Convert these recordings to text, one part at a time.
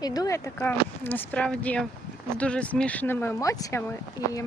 Іду я така насправді з дуже змішаними емоціями і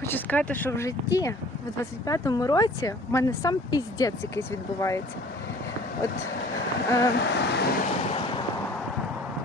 хочу сказати, що в житті в 25-му році в мене сам піздець якийсь відбувається. От е,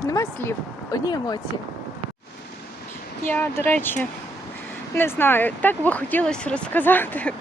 нема слів, одні емоції. Я, до речі, не знаю, так би хотілося розказати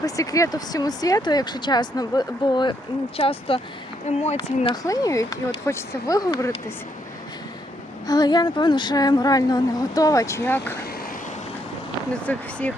по секрету всьому світу, якщо чесно, бо, часто емоції нахлинюють і от хочеться виговоритись. Але я, напевно, ще морально не готова, чи як до цих всіх.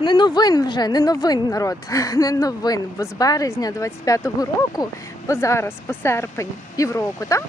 Не новин вже, не новин народ, не новин. Бо з березня 25-го року, по зараз, по серпень, півроку, так?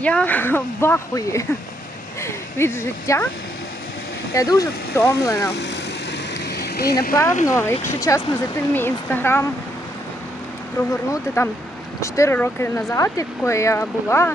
Я в ахуї від життя. Я дуже втомлена. І напевно, якщо чесно, зайти в мій інстаграм, прогорнути там 4 роки назад, якою я була,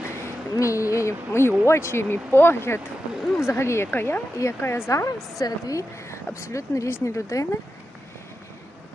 мій, мої очі, мій погляд, ну, взагалі, яка я і яка я зараз, це дві абсолютно різні людини.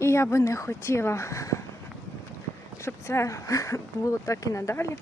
І я би не хотіла, щоб це було так і надалі,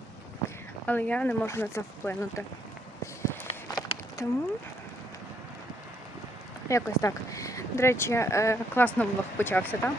але я не можу на це вплинути. Тому якось так. До речі, е, класно влог почався, так?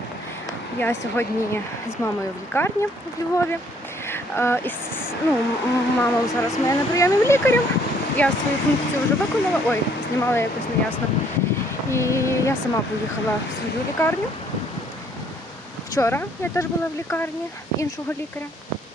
Я сьогодні з мамою в лікарні в Львові. Е, ну, мама зараз моя на прийомі в. Я свою функцію вже виконала. Ой, знімала якось неясно. І я сама поїхала в свою лікарню. Вчора я теж була в лікарні іншого лікаря.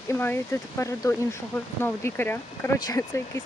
І маю йти тепер до іншого знову лікаря. Коротше, це якийсь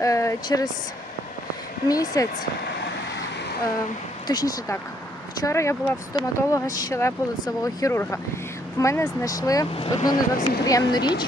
е, через місяць. Точніше так. Вчора я була в стоматолога з щелепу лицевого хірурга. В мене знайшли одну не зовсім приємну річ,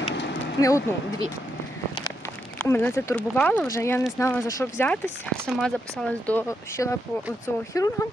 не одну, дві. Мене це турбувало вже, я не знала за що взятись. Сама записалась до щелепу лицевого хірурга.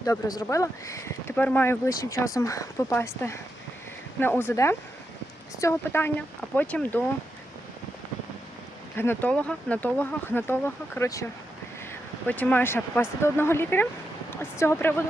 Добре зробила. Тепер маю ближчим часом попасти на УЗД з цього питання, а потім до гнатолога, гнатолога, гнатолога. Коротше, Потім маю ще попасти до одного лікаря з цього приводу.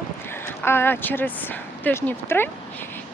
А через тижнів три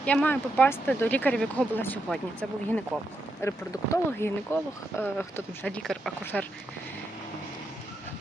я маю попасти до лікаря, в якого була сьогодні. Це був гінеколог, репродуктолог, гінеколог, е, хто там ще лікар, акушер.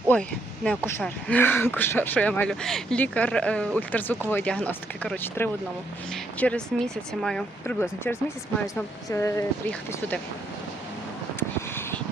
Ой, не акушер, не акушер, що я малю. Лікар е, ультразвукової діагностики. Коротше, три в одному. Через місяць я маю, приблизно через місяць маю знову е, приїхати сюди.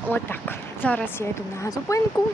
Отак. Зараз я йду на зупинку.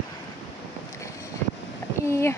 І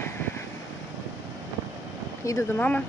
їду до мами.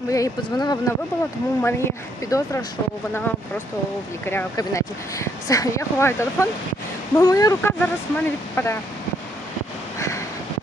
Бо я їй подзвонила, вона вибула, тому в мене є підозра, що вона просто в лікаря в кабінеті. Все, я ховаю телефон, бо моя рука зараз в мене відпаде.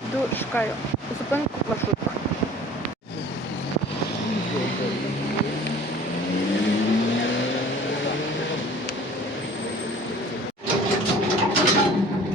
Йду, шукаю зупинку, маршрутку.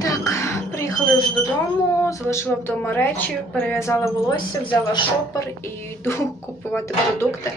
Так, приїхали вже додому, залишила вдома речі, перев'язала волосся, взяла шопер і йду купувати продукти,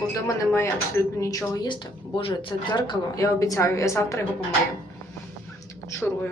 бо вдома немає абсолютно нічого їсти. Боже, це дзеркало, я обіцяю, я завтра його помию. Шурую.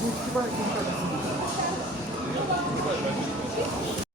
你值班去吗？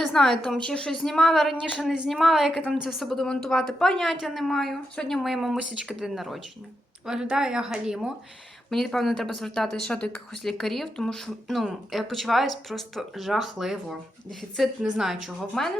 Не знаю, там чи щось знімала раніше, не знімала, як я там це все буду монтувати, поняття не маю. Сьогодні у моєї мамусічки день народження. Виглядаю я галімо. Мені, напевно, треба звертатися ще до якихось лікарів, тому що ну, я почуваюся просто жахливо. Дефіцит не знаю, чого в мене.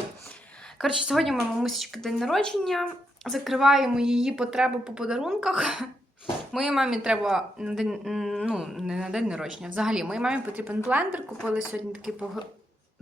Коротше, сьогодні у моєї мамусічки день народження. Закриваємо її потреби по подарунках. Моїй мамі треба на день, ну, не на день народження. Взагалі, моїй мамі потрібен блендер. Купили сьогодні такий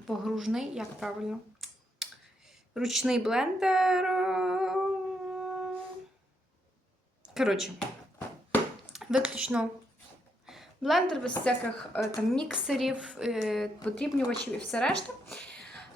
погружний, як правильно? Ручний блендер. Коротше, виключно блендер без всяких е, там міксерів, е, подрібнювачів і все решта.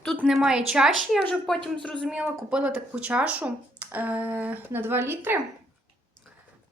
Тут немає чаші, я вже потім зрозуміла. Купила таку чашу е, на 2 літри.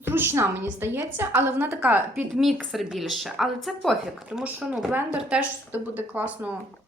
Зручна, мені здається, але вона така під міксер більше. Але це пофіг, тому що ну, блендер теж буде класно, е,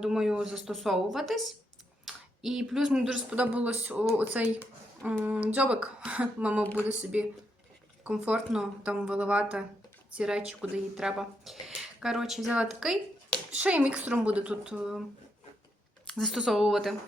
думаю, застосовуватись. І плюс мені дуже сподобалось оцей дзьобик. Мама буде собі комфортно там виливати ці речі, куди їй треба. Коротше, взяла такий. Ще й міксером буде тут е, застосовувати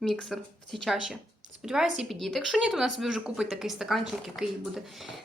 міксер в цій чаші. Сподіваюся, і підійде. Якщо ні, то вона собі вже купить такий стаканчик, який буде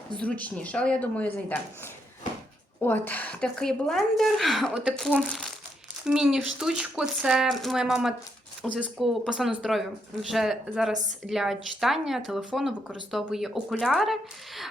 зручніше. Але я думаю, зайде. От, такий блендер, отаку міні-штучку. Це моя мама у зв'язку по стану здоров'я вже зараз для читання телефону використовує окуляри,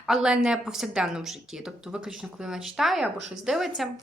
але не повсякденно в житті. Тобто, виключно, коли вона читає або щось дивиться.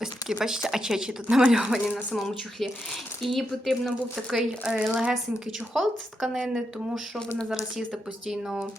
Ось такі, бачите, ачечі тут намальовані на самому чохлі. І потрібно був такий е, легесенький чохол з тканини, тому що вона зараз їздить постійно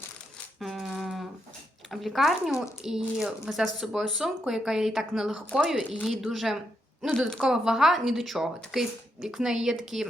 в лікарню і везе з собою сумку, яка є і так нелегкою, і їй дуже ну, додаткова вага ні до чого. Такий, як в неї є такі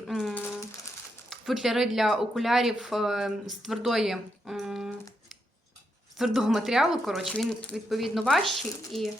футляри для окулярів е, з твердої. з твердого матеріалу, коротше, він відповідно важчий, і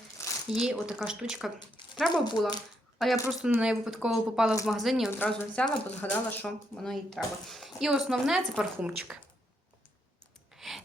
їй отака штучка треба була. А я просто на неї випадково попала в магазині і одразу взяла, бо згадала, що воно їй треба. І основне це парфумчик.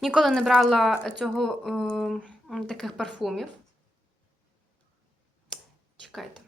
Ніколи не брала цього е, таких парфумів. Чекайте.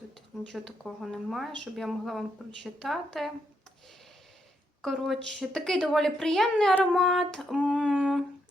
Тут нічого такого немає, щоб я могла вам прочитати. Коротше, такий доволі приємний аромат.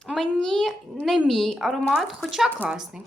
Мені не мій аромат, хоча класний.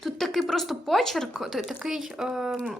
Тут такий просто почерк, такий е,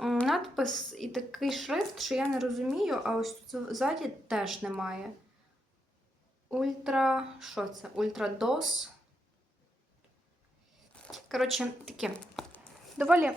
надпис і такий шрифт, що я не розумію, а ось тут ззаді теж немає. Ультра. Що це? Ультрадос. Коротше, такі доволі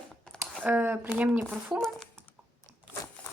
е, приємні парфуми.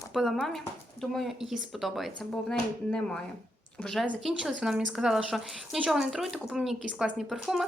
Купила мамі. Думаю, їй сподобається, бо в неї немає. Вже закінчилось. Вона мені сказала, що нічого не труйте, купи мені якісь класні парфуми.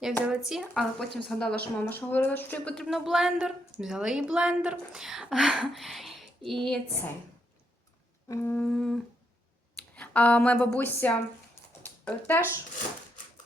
Я взяла ці, але потім згадала, що мама ще говорила, що їй потрібно блендер. Взяла їй блендер. І цей. А моя бабуся е, теж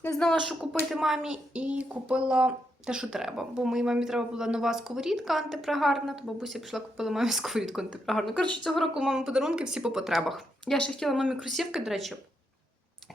не знала, що купити мамі, і купила те, що треба. Бо моїй мамі треба була нова сковорідка антипригарна, то бабуся пішла купила мамі сковорідку антипригарну. Коротше, цього року у мами подарунки всі по потребах. Я ще хотіла мамі кросівки, до речі,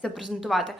запрезентувати.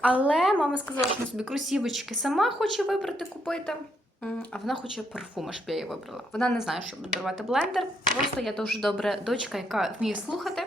Але мама сказала, що вона собі кросівочки сама хоче вибрати, купити. А вона хоче парфуми, щоб я її вибрала. Вона не знає, що буде дарувати блендер. Просто я дуже добра дочка, яка вміє слухати.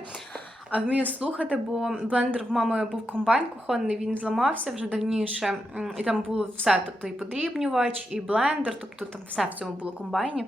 А вмію слухати, бо блендер в мами був комбайн кухонний, він зламався вже давніше. І там було все. Тобто і подрібнювач, і блендер, тобто там все в цьому було комбайні.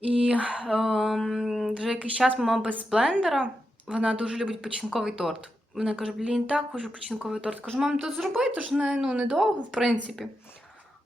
І ем, вже якийсь час мама без блендера, вона дуже любить печінковий торт. Вона каже: блін, так хочу печінковий торт. Кажу, мам, то зроби, то ж не, ну, недовго, в принципі.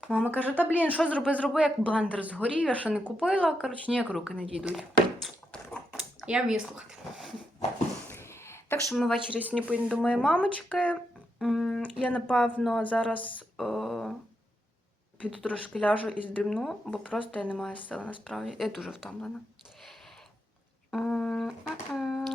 Мама каже: та блін, що зроби, зроби, як блендер згорів, я ще не купила. Коротше, ніяк руки не дійдуть. Я вмію слухати. Так що ми ввечері сьогодні поїдемо до моєї мамочки. Я, напевно, зараз е, піду трошки ляжу і здрімну, бо просто я не маю сили насправді. Я дуже втомлена.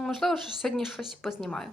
Можливо, що сьогодні щось познімаю.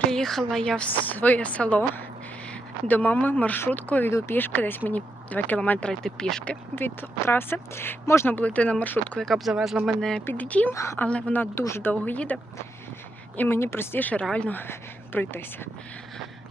Приїхала я в своє село до мами маршруткою, йду пішки, десь мені 2 кілометри йти пішки від траси. Можна було йти на маршрутку, яка б завезла мене під дім, але вона дуже довго їде. І мені простіше реально пройтися.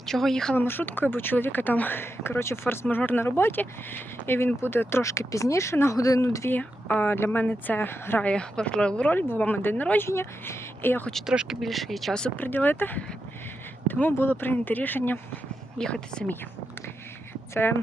Чого їхала маршруткою, бо чоловіка там коротше, форс-мажор на роботі, і він буде трошки пізніше на годину-дві. А для мене це грає важливу роль, бо в мами день народження, і я хочу трошки більше часу приділити. Тому було прийнято рішення їхати самій. Це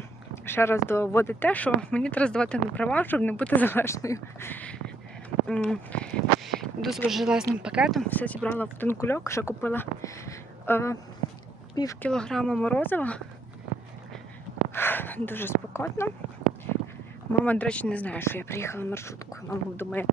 ще раз доводить те, що мені треба здавати на права, щоб не бути залежною Йду з железним пакетом, все зібрала в один кульок, ще купила е, пів кілограма морозива. Дуже спокійно. Мама, до речі, не знає, що я приїхала маршруткою. Мама думає,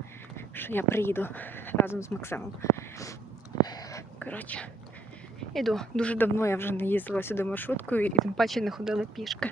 що я приїду разом з Максимом. Коротше, іду. Дуже давно я вже не їздила сюди маршруткою і тим паче не ходила пішки.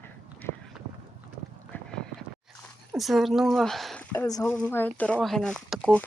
Звернула е, з головної дороги на таку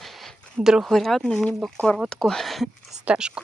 другорядну, ніби коротку стежку.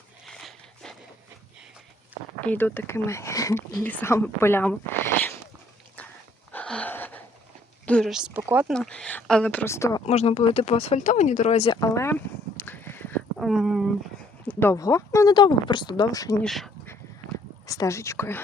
І йду такими лісами, полями. Дуже ж спокійно, але просто можна було йти по асфальтованій дорозі, але ем, довго. Ну, не довго, просто довше, ніж стежечкою.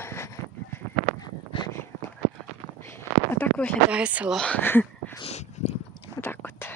А так виглядає село. Отак от.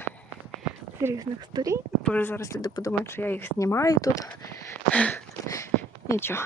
З різних сторін. Боже, зараз люди подумають, що я їх знімаю тут. Нічого.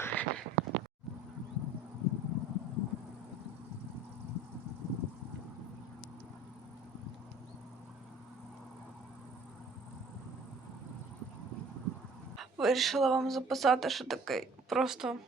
Вирішила вам записати, що таке просто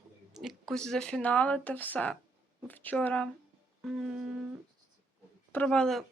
якусь зафіналити все. Вчора м, провели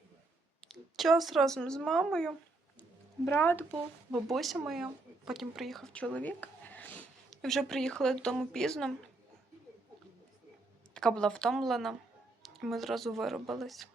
час разом з мамою. Брат був, бабуся моя, потім приїхав чоловік. Вже приїхали додому пізно. Така була втомлена. І ми зразу виробились.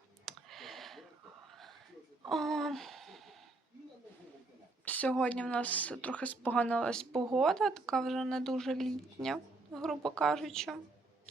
Сьогодні в нас трохи споганилась погода, така вже не дуже літня, грубо кажучи.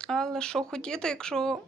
Але що хотіти, якщо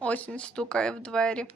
осінь стукає в двері.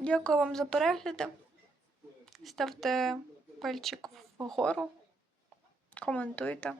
Дякую вам за перегляди. Ставте пальчик вгору, коментуйте.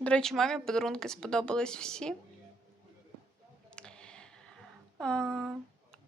До речі, мамі подарунки сподобались всі.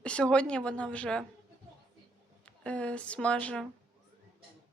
Сьогодні вона вже е, смаже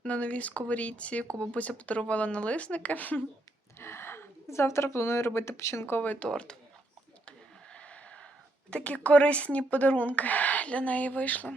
на новій сковорідці, яку бабуся подарувала налисники. Завтра планую робити печінковий торт. Такі корисні подарунки для неї вийшли.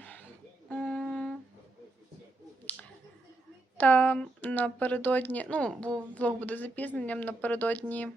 Та напередодні, ну, бо влог буде запізненням напередодні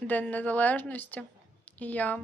День Незалежності. І я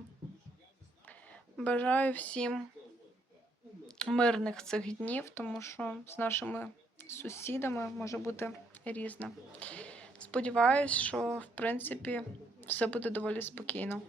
бажаю всім мирних цих днів, тому що з нашими сусідами може бути різне. Сподіваюсь, що в принципі все буде доволі спокійно.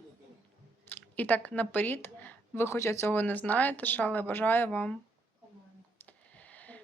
І так наперед, ви хоча цього не знаєте, але бажаю вам,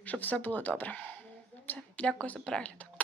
щоб все було добре. Все, дякую за перегляд.